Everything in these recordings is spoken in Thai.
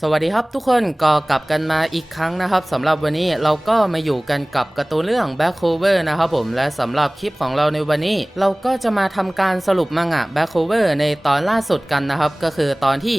สวัสดีครับทุกคนก็กลับกันมาอีกครั้งนะครับสำหรับวันนี้เราก็มาอยู่กันกับการ์ตูนเรื่อง Back Cover นะครับผมและสำหรับคลิปของเราในวันนี้ เราก็จะมาทำการสรุปมังงะ Back Cover ในตอนล่าสุดกันนะครับ ก็คือตอนที่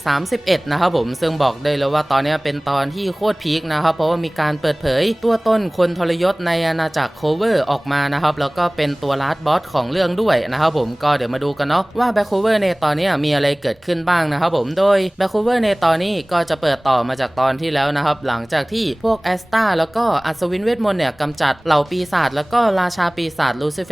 331 นะครับผมซึ่งบอกได้เลยว่าตอนนี้เป็นตอนที่โคตรพีคนะครับ เพราะว่ามีการเปิดเผย ตัวต้นคนทรยศในอาณาจักร Cover ออกมานะครับแล้วก็เป็นตัวลาสบอสของเรื่องด้วยนะครับผมก็เดี๋ยวมาดูกันเนาะว่า Back Cover ในตอนนี้มีอะไรเกิดขึ้นบ้างนะครับผมโดย Back Cover ในตอนนี้ก็จะเปิดต่อมาจากตอนที่แล้วนะครับ หลังจากที่พวกแอสตาแล้วก็อัศวินเวทมนต์เนี่ยกำจัดเหล่าปีศาจแล้วก็ราชาปีศาจลูซิเฟ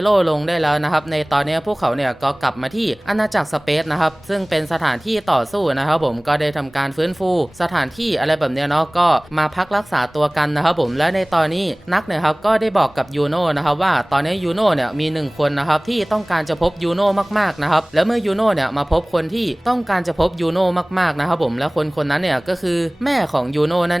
โรลงได้แล้วนะครับ ในตอนนี้พวกเขาเนี่ยก็กลับมาที่อาณาจักรสเปซนะครับ ซึ่งเป็นสถานที่ต่อสู้นะครับผมก็ได้ทำการฟื้นฟู สถานที่อะไรแบบเนี้ยเนาะก็มาพักรักษาตัวกันนะครับผมและในตอนนี้นักเนี่ยครับก็ได้บอกกับยูโน่นะครับว่าตอนนี้ยูโน่เนี่ยมีหนึ่งคนนะครับที่ต้องการจะพบยูโน่มากๆนะครับแล้วเมื่อยูโน่เนี่ยมาพบคนที่ต้องการจะพบยูโน่มากๆนะครับผมและคนคนนั้นเนี่ยก็คือแม่ของยูโน่นั่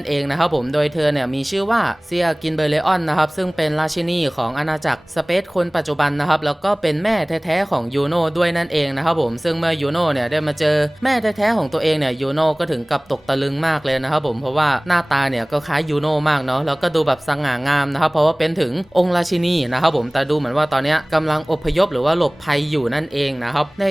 นเองนะครับผมโดยเธอเนี่ยมีชื่อว่าเซียกินเบเลออนนะครับซึ่งเป็นราชินีของอาณาจักรสเปซคนปัจจุบันนะครับแล้วก็เป็นแม่แท้ๆของยูโน่ด้วยนั่นเองนะครับผมซึ่งเมื่อยูโน่เนี่ยได้มาเจอแม่แท้ๆของตัวเองเนี่ยยูโน่ก็ถึงกับตกตะลึงมากเลยนะครับผมเพราะว่าหน้าตาเนี่ยก็คล้ายยูโน่มากเนาะแล้วก็ดูแบบสง่างามนะครับเพราะว่าเป็นถึงองค์ราชินีนะครับผมแต่ดูเหมือนว่าตอนนี้ยกำลังอพยพหรือว่าหลบภัยอยู่นั่นเองนะครับใน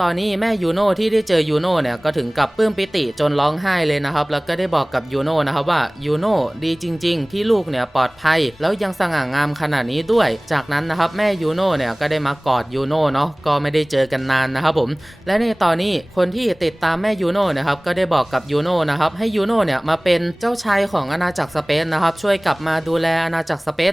ตอนนี้แม่ยูโน่ที่ได้เจอยูโน่เนี่ยก็ถึงกับปลื้มปิติจนร้องไห้เลยนะครับ แล้วก็ได้บอกกับยูโน่นะครับว่ายูโน่ดีจริง ๆ ที่ลูกเนี่ยปลอดภัย แล้วยังสง่างามขนาดนี้ด้วย จากนั้นนะครับแม่ยูโน่เนี่ยก็ได้มากอดยูโน่เนาะก็ไม่ได้เจอกันนานนะครับผม และในตอนนี้คนที่ติดตามแม่ยูโน่นะครับก็ได้บอกกับยูโน่นะครับให้ยูโน่เนี่ยมาเป็นเจ้าชายของอาณาจักรสเปซนะครับช่วยกลับมาดูแลอาณาจักรสเปซ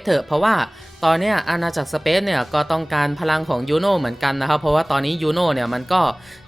เถอะเพราะว่าตอนนี้อาณาจักรสเปซเนี่ยก็ต้องการพลังของยูโน่เหมือนกันนะครับ เพราะว่าตอนนี้ยูโน่เนี่ยมันก็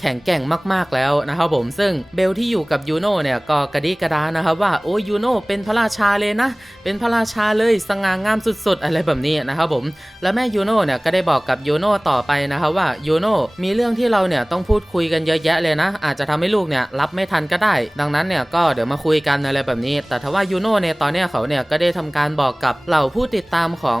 แข็งแกร่งมากๆแล้วนะครับผมซึ่งเบลที่อยู่กับยูโน่เนี่ยก็กระดิกระดานะครับว่าโอ้ยูโน่เป็นพระราชาเลยนะ เป็นพระราชาเลยสง่างามสุดๆ อะไรแบบนี้นะครับผมและแม่ยูโน่เนี่ยก็ได้บอกกับยูโน่ต่อไปนะครับว่ายูโน่มีเรื่องที่เราเนี่ยต้องพูดคุยกันเยอะแยะเลยนะ อาจจะทำให้ลูกเนี่ยรับไม่ทันก็ได้ ดังนั้นเนี่ยก็เดี๋ยวมาคุยกันอะไรแบบนี้ แต่ถ้าว่ายูโน่เนี่ยตอนเนี้ยเขาเนี่ยก็ได้ทำการบอกกับเหล่าผู้ติดตามของ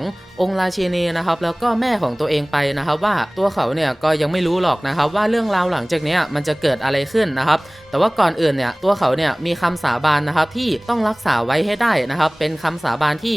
องค์ราชินีนะครับแล้วก็แม่ของตัวเองไปนะครับ ว่าตัวเขาเนี่ยก็ยังไม่รู้หรอกนะครับ ว่าเรื่องราวหลังจากนี้มันจะเกิดอะไรขึ้นนะครับ แต่ว่าก่อนอื่นเนี่ยตัวเขาเนี่ยมีคำสาบานนะครับที่ต้องรักษาไว้ให้ได้นะครับ เป็นคำสาบานที่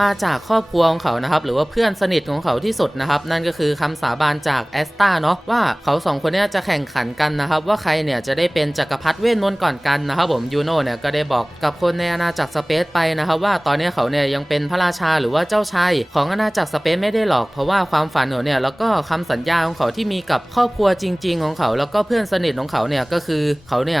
มาจากครอบครัวของเขานะครับหรือว่าเพื่อนสนิทของเขาที่สุดนะครับนั่นก็คือคำสาบานจากแอสตาเนาะว่าเขาสองคนเนี้จะแข่งขันกันนะครับว่าใครเนี่ยจะได้เป็นจักรพรรดิเวทมนต์ก่อนกันนะครับผมยูโน่เนี่ยก็ได้บอกกับคนในอาณาจักรสเปซไปนะครับว่าตอนนี้เขาเนี่ยยังเป็นพระราชาหรือว่าเจ้าชายของอาณาจักรสเปซไม่ได้หรอก เพราะว่าความฝันของเนี่ยแล้วก็คำสัญญาของเขาที่มีกับครอบครัวจริง ๆ ของเขา แล้วก็เพื่อนสนิทของเขาเนี่ยก็คือเขาเนี่ย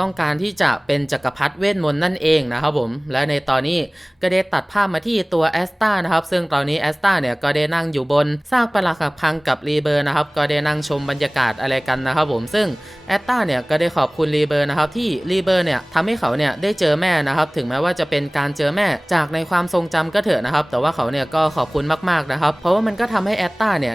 ต้องการที่จะเป็นจักรพรรดิเวทมนต์นั่นเองนะครับผมและในตอนนี้ก็ได้ตัดภาพมาที่ตัวแอสตานะครับซึ่งตอนนี้แอสตาเนี่ยก็ได้นั่งอยู่บนซากปรักหักพังกับรีเบอร์นะครับก็ได้นั่งชมบรรยากาศอะไรกันนะครับผมซึ่งแอสตาเนี่ยก็ได้ขอบคุณรีเบอร์นะครับที่รีเบอร์เนี่ยทำให้เขาเนี่ยได้เจอแม่นะครับถึงแม้ว่าจะเป็นการเจอแม่จากในความทรงจำก็เถอะนะครับแต่ว่าเขาเนี่ยก็ขอบคุณมากๆนะครับเพราะว่ามันก็ทำให้แอสตาเนี่ย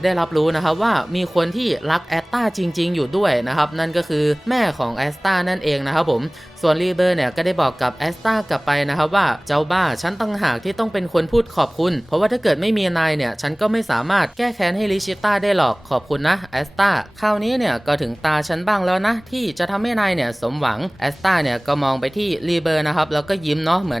ได้รับรู้นะครับว่ามีคนที่รักแอสตาจริง ๆ อยู่ด้วยนะครับนั่นก็คือแม่ของแอสตานั่นเองนะครับผม ส่วนรีเบอร์เนี่ยก็ได้บอกกับแอสตากลับไปนะครับว่าเจ้าบ้าฉันตั้งหากที่ต้องเป็นคนพูดขอบคุณ เพราะว่าถ้าเกิดไม่มีนายเนี่ยฉันก็ไม่สามารถแก้แค้นให้ลิชิต้าได้หรอกขอบคุณนะแอสตาคราวนี้เนี่ยก็ถึงตาฉันบ้างแล้วนะ ที่จะทำให้นายเนี่ยสมหวังแอสตาเนี่ยก็มองไปที่รีเบอร์นะครับแล้วก็ยิ้มเนาะเหมือ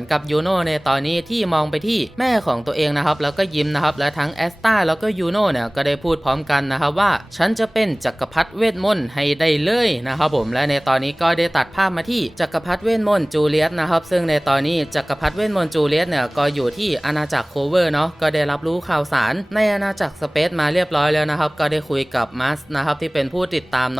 นกับยูโน่ในตอนนี้ที่มองไปที่แม่ของตัวเองนะครับแล้วก็ยิ้มนะครับและทั้งแอสตาแล้วก็ยูโน่เนี่ยก็ได้พูดพร้อมกันนะครับว่าฉันจะเป็นจักรพรรดิเวทมนต์ให้ได้เลยนะครับผมและในตอนนี้ก็ได้ตัดภาพมาที่จักกรพรรดิเวทมนต์จูเลียสนะครับซึ่งในตอนนี้จักรพรรดิเวทมนต์จูเลียสเนี่ยก็อยู่ที่อาณาจักรโคเวอร์เนาะก็ได้รับรู้ข่าวสารในอาณาจักรสเปซมาเรียบร้อยแล้วนะครับ ก็ได้คุยกับมัสนะครับที่เป็นผู้ติดตามเ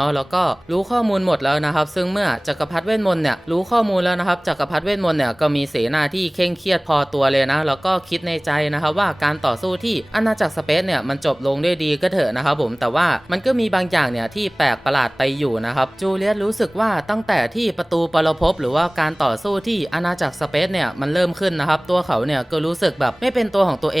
นาะแล้วก็รู้ข้อมูลหมดแล้วนะครับ ซึ่งเมื่อจักรพรรดิเวทมนต์เนี่ยรู้ข้อมูลแล้วนะครับจักรพรรดิเวทมนต์เนี่ยก็มีเสนาที่เคร่งเครียดพอตัวเลยนะแล้วก็คิดในใจนะครับว่าการต่อสู้ที่อาณาจักรสเปซเนี่ยมันจบลงด้วยดีก็เถอะนะครับผมแต่ว่ามันก็มีบางอย่างเนี่ยที่แปลกประหลาดไปอยู่นะครับจูเลียสรู้สึกว่าตั้งแต่ที่ประตูปรภพหรือว่าการต่อสู้ที่อาณาจักรสเปซเนี่ยมันเริ่มขึ้นนะครับตัวเขาเนี่ยก็รู้สึกแบบไม่เป็นตัวของตัวเอ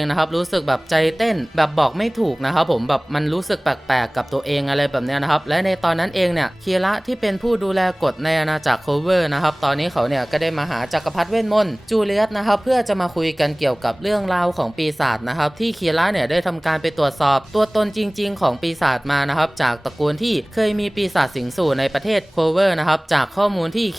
งนะครับรู้สึกแบบใจเต้นแบบบอกไม่ถูกนะครับผมแบบมันรู้สึกแปลกๆกับตัวเองอะไรแบบเนี้ยนะครับและในตอนนั้นเองเนี่ยเคียระที่เป็นผู้ดูแลกฎในอาณาจักรโคเวอร์นะครับตอนนี้เขาเนี่ยก็ได้มาหาจักรพรรดิเวทมนต์จูเลียสนะครับเพื่อจะมาคุยกันเกี่ยวกับเรื่องราวของปีศาจนะครับที่เคียระเนี่ยได้ทำการไปตรวจสอบตัวตนจริง ๆ ของปีศาจมานะครับจากตระกูลที่เคยมีปีศาจสิงสู่ในประเทศโคเวอร์นะครับจากข้อมูลที่เ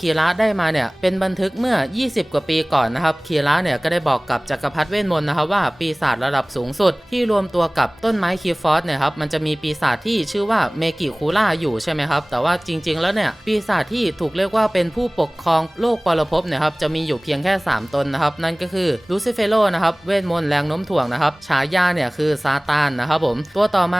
คียระระได้มาเนี่ยเป็นบันทึกเมื่อ 20 กว่าปีก่อนนะครับคีระเนี่ยก็ได้บอกกับจักรพรรดิเวทมนต์นะครับว่าปีศาจระดับสูงสุด ที่รวมตัวกับต้นไม้คีฟอสเนี่ยครับมันจะมีปีศาจที่ชื่อว่าเมกิคูล่าอยู่ใช่ไหมครับแต่ว่าจริง ๆ แล้วเนี่ยปีศาจที่ถูกเรียกว่าเป็นผู้ปกครองโลกปรภพเนี่ยครับจะมีอยู่เพียงแค่ 3 ตนนะครับนั่นก็คือลูซิเฟโรนะครับเวทมนต์แรงโน้มถ่วงนะครับฉายาเนี่ยคือซาตานนะครับผมตัวต่อม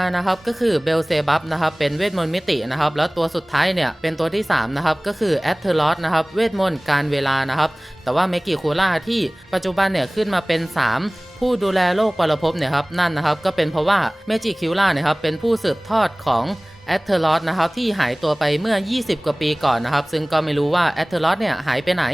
านะครับก็คือเบลเซบับนะครับเป็นเวทมนต์มิตินะครับแล้วตัวสุดท้ายเนี่ยเป็นตัวที่3นะครับก็คือแอตเทอร์ลอสนะครับเวทมนต์การเวลานะครับ แต่ว่าเมกิคูล่าที่ปัจจุบันเนี่ยขึ้นมาเป็น 3 ผู้ดูแลโลกปรภพเนี่ยครับนั่นนะครับก็เป็นเพราะว่าเมจิคิวล่าเนี่ยครับเป็นผู้สืบทอดของ แอตเทอร์ลอสนะครับที่หายตัวไปเมื่อ 20 กว่าปีก่อนนะครับ ซึ่งก็ไม่รู้ว่าแอตเทอร์ลอสเนี่ยหายไปไหน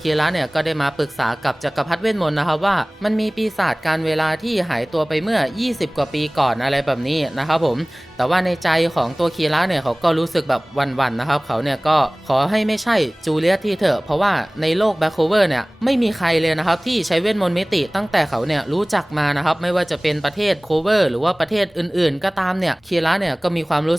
คีระเนี่ยก็ได้มาปรึกษากับจักรพรรดิเวทมนต์นะครับว่ามันมีปีศาจการเวลาที่หายตัวไปเมื่อ 20 กว่าปีก่อนอะไรแบบนี้นะครับผม แต่ว่าในใจของตัวคีระเนี่ยเขาก็รู้สึกแบบวันๆนะครับเขาเนี่ยก็ขอให้ไม่ใช่จูเลียตที่เถอะ เพราะว่าในโลกแบ็คโคเวอร์เนี่ยไม่มีใครเลยนะครับที่ใช้เวทมนต์มิติตั้งแต่เขาเนี่ยรู้จักมานะครับไม่ว่าจะเป็นประเทศโคเวอร์หรือว่าประเทศอื่น ๆ ก็ตามเนี่ยคีระเนี่ยก็มีความรู้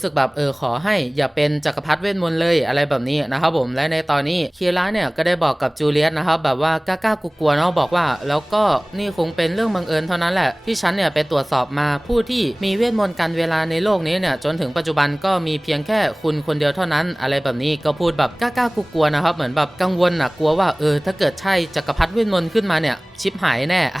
สึกแบบเออขอให้อย่าเป็นจักรพรรดิเวทมนต์เลยอะไรแบบนี้นะครับผมและในตอนนี้คีระเนี่ยก็ได้บอกกับจูเลียตนะครับแบบว่ากล้าๆกลัวๆเนาะบอกว่า แล้วก็นี่คงเป็นเรื่องบังเอิญเท่านั้นแหละที่ฉันเนี่ยไปตรวจสอบมาผู้ที่มีเวทมนต์กันเวลาในโลกนี้เนี่ยจนถึงปัจจุบันก็มีเพียงแค่คุณคนเดียวเท่านั้น อะไรแบบนี้ก็พูดแบบกล้าๆกลัวๆนะครับเหมือนแบบกังวลนะกลัวว่าเออถ้าเกิดใช่จักรพรรดิเวทมนต์ขึ้นมาเนี่ย ชิปหายแน่อ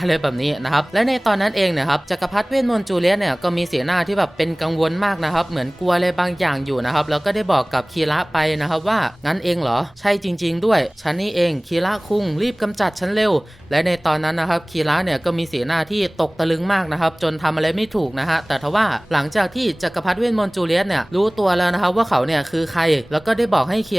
ะไรแบบนี้นะครับและในตอนนั้นเองเนะครับจักรพรรดิเวทมนต์จูเลียสเนี่ยก็มีสีหน้าที่แบบเป็นกังวลมากนะครับ เหมือนกลัวอะไรบางอย่างอยู่นะครับแล้วก็ได้บอกกับคีระไปนะครับว่างั้นเองเหรอใช่จริง ๆ ด้วยฉันนี่เองคีระคุงรีบกำจัดฉันเร็ว และในตอนนั้นนะครับคีระเนี่ยก็มีสีหน้าที่ตกตะลึงมากนะครับจนทำอะไรไม่ถูกนะฮะแต่ทว่าหลังจากที่จักรพรรดิเวทมนต์จูเลียสเนี่ยรู้ตัวแล้วนะครับว่าเขาเนี่ยคือใคร แล้วก็ได้บอกให้คี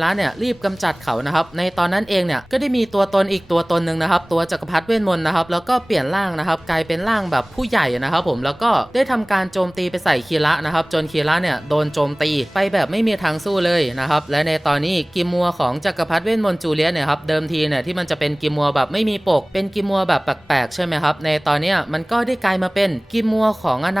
ระเนี่ยรีบกำจัดเขานะครับในตอนนั้นเองเนี่ยก็ได้มีตัวตนอีกตัวตนหนึ่งนะครับตัวจักรพรรดิเวทมนต์นะครับแล้วก็เปลี่ยนร่างนะครับกลายเป็นร่างแบบผู้ใหญ่นะครับผมแล้วก็ได้ทำการโจมตีไปใส่คีระนะครับจนคีระเนี่ยโดนโจมตีไปแบบไม่มีทางสู้เลยนะครับและในตอนนี้กิมมัวของจักรพรรดิเวทมนต์จูเลียสเนี่ยครับเดิมทีเนี่ยที่มันจะเป็นกิมมัวแบบไม่มีปก เป็นกิมมัวแบบแปลกๆใช่ไหมครับในตอนนี้มันก็ได้กลายมาเป็นกิมมัวของอาณ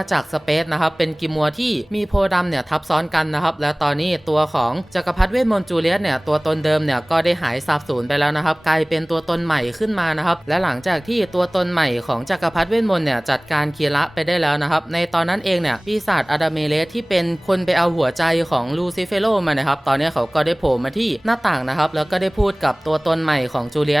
าจักรสเปซนะครับเป็นกิมมัวที่มีโพธิ์ดำเนี่ยทับซ้อนกันนะครับและตอนนี้ตัวของจักรพรรดิเวทมนต์จูเลียสเนี่ยตัวตนเดิมเนี่ยก็ได้หายสาบสูญไปแล้วนะครับกลายเป็นตัวตนใหม่ขึ้นมานะครับและหลังจากากที่ตัวตนใหม่ของจักรพรรดิเวทมนต์เนี่ยจัดการคีระไปได้แล้วนะครับ ในตอนนั้นเองเนี่ยปีศาจอาดาเมเลสที่เป็นคนไปเอาหัวใจของลูซิเฟโรมานะครับ ตอนนี้เขาก็ได้โผล่มาที่หน้าต่างนะครับ แล้วก็ได้พูดกับตัวตนใหม่ของจูเลีย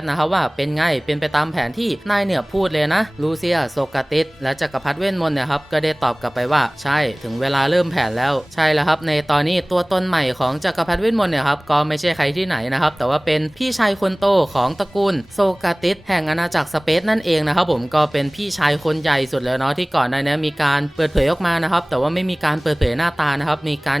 สนะครับว่าเป็นไงเป็นไปตามแผนที่นายเนี่ยพูดเลยนะลูเซียโซกาติสและจักรพรรดิเวทมนต์เนี่ยครับก็ได้ตอบกลับไปว่าใช่ถึงเวลาเริ่มแผนแล้วใช่แล้วครับ ในตอนนี้ตัวตนใหม่ของจักรพรรดิเวทมนต์เนี่ยครับก็ไม่ใช่ใครที่ไหนนะครับแต่ว่าเป็นพี่ชายคนโตของตระกูลโซกาติสแห่งอาณาจักรสเปซนั่นเองนะครับผมก็เป็นพี่ชายคนใหญ่สุดแล้วเนาะที่ก่อนหน้านี้มีการเปิดเผยออกมานะครับ แต่ว่าไม่มีการเปิดเผยหน้าตานะครับ มีการ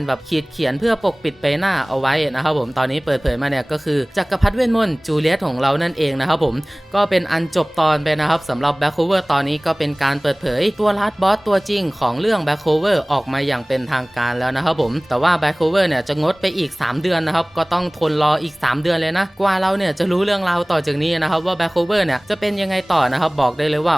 แบบขีดเขียนเพื่อปกปิดใบหน้าเอาไว้นะครับผมตอนนี้เปิดเผยมาเนี่ยก็คือจักรพรรดิเวทมนต์จูเลียสของเรานั่นเองนะครับผมก็เป็นอันจบตอนไปนะครับสำหรับแบ็คโคเวอร์ตอนนี้ก็เป็นการเปิดเผยตัวลัดบอสตัวจริงของเรื่องแบ็คโคเวอร์ออกมาอย่างเป็นทางการแล้วนะครับผมแต่ว่าแบ็คโคเวอร์เนี่ยจะงดไปอีก 3 เดือนนะครับก็ต้องทนรออีก 3 เดือนเลยนะกว่าเราเนี่ยจะรู้เรื่องราวต่อจากนี้นะครับว่าแบ็คโคเวอร์เนี่ยจะเป็นยังไงต่อนะครับ บอกได้เลยว่า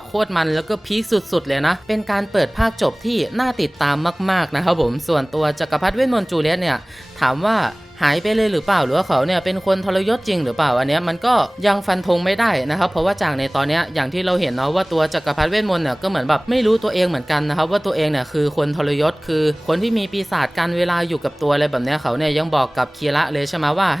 โคตรมันแล้วก็พีคสุดๆเลยนะ เป็นการเปิดภาคจบที่น่าติดตามมากๆนะครับผมส่วนตัวจักรพรรดิเวทมนต์จูเลียตเนี่ยถามว่า หายไปเลยหรือเปล่าหรือว่าเขาเนี่ยเป็นคนทรยศจริงหรือเปล่าอันเนี้ยมันก็ยังฟันธงไม่ได้นะครับเพราะว่าจากในตอนเนี้ยอย่างที่เราเห็นเนาะว่าตัวจักรพรรดิเวทมนต์เนี่ยก็เหมือนแบบไม่รู้ตัวเองเหมือนกันนะครับว่าตัวเองเนี่ยคือคนทรยศคือคนที่มีปีศาจการเวลาอยู่กับตัวอะไรแบบเนี้ยเขาเนี่ยยังบอกกับคีระเลยใช่ไหมว่าใ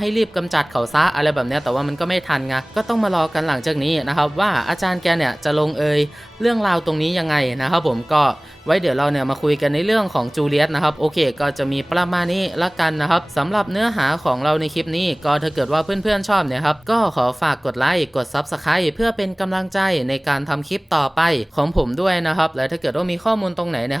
ห้รีบกำจัดเขาซะอะไรแบบเนี้ยแต่ว่ามันก็ไม่ทันไงก็ต้องมารอกันหลังจากนี้นะครับว่าอาจารย์แกเนี่ยจะลงเอยเรื่องราวตรงนี้ยังไงนะครับผมก็ ไว้เดี๋ยวเราเนี่ยมาคุยกันในเรื่องของจูเลียตนะครับโอเค ก็จะมีประมาณนี้ละกันนะครับสำหรับเนื้อหาของเราในคลิปนี้ ก็ถ้าเกิดว่าเพื่อนๆชอบเนี่ยครับก็ขอฝากกดไลค์กด Subscribe เพื่อเป็นกำลังใจในการทำคลิปต่อไปของผมด้วยนะครับและถ้าเกิดว่ามีข้อมูลตรงไหนนะ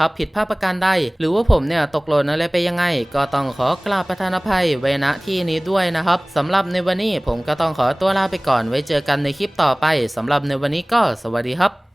ครับผิดพลาดประการใดหรือว่าผมเนี่ยตกหล่นอะไรไปยังไง ก็ต้องขอกราบประทานอภัยไว้ณที่นี้ด้วยนะครับสำหรับในวันนี้ผมก็ต้องขอตัวลาไปก่อนไว้เจอกันในคลิปต่อไปสำหรับในวันนี้ก็สวัสดีครับ